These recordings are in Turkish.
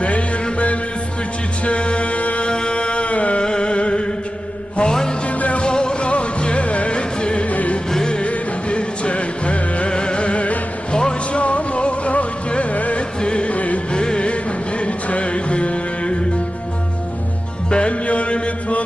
Değirmen üstü çiçek. Haydi de ora getirin bir çek hey Paşam ora getirin bir Ben yarımı tanıdım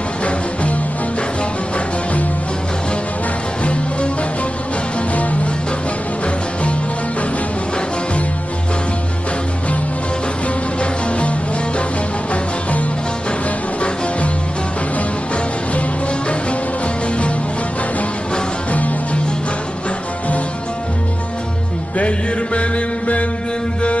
Değirmenin bendinde.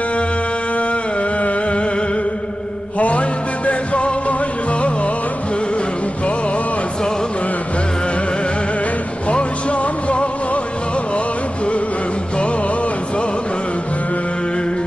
Haydi de kalayladım kazanı hey Paşam kalayladım kazanı hey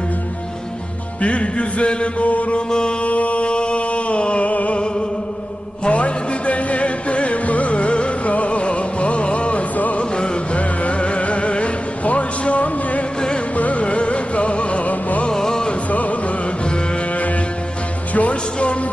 Bir güzelin uğruna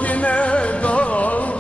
yine dalgalanıyorum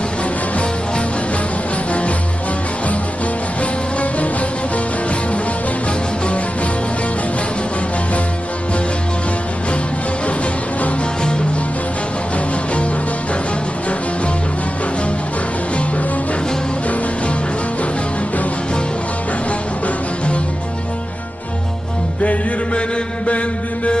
Değirmenin bendine.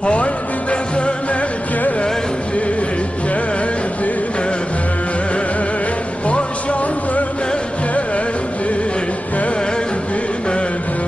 Haydi de döner kendi kendine. De Paşam döner kendi kendine. De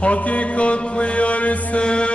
Hakikatlı yar ise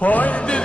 Haydi